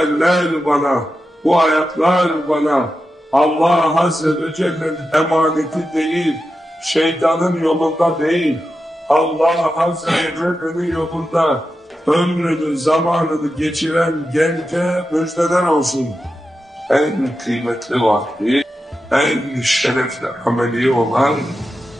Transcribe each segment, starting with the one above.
eller bana, bu ayaklar bana Allah Azze ve Celle'nin emaneti değil, şeytanın yolunda değil, Allah Azze ve Celle'nin yolunda ömrünü, zamanını geçiren gence müjdeden olsun. En kıymetli vakti, en şerefli ameli olan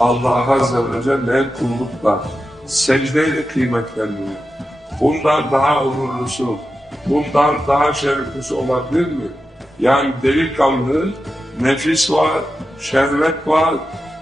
Allah Azze ve Celle kullukla, secdeyle kıymetlendiriyor. Bundan daha onurlusu, bundan daha şereflisi olabilir mi? Yani delikanlı, nefis var, şehvet var,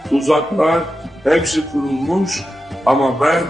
tuzaklar, hepsi kurulmuş ama ben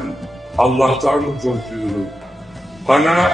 Allah'tan korkuyorum. Bana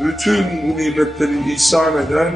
bütün nimetleri ihsan eden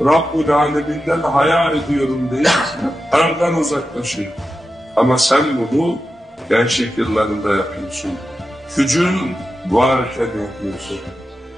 Rabbul Alemin'den hayal ediyorum diye aradan uzaklaşır. Ama sen bunu gençlik yıllarında yapıyorsun. Gücün varken yapıyorsun.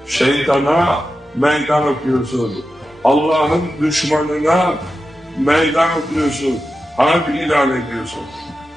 Şeytana meydan okuyorsun. Allah'ın düşmanına meydan okuyorsun. Harbi ilan ediyorsun.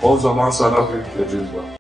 O zaman sana büyük tecrübe.